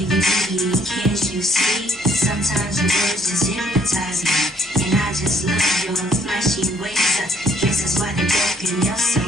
do? Can't you see? Sometimes your words just hypnotize me. And I just love your flashy ways. I guess that's why they broke in your soul.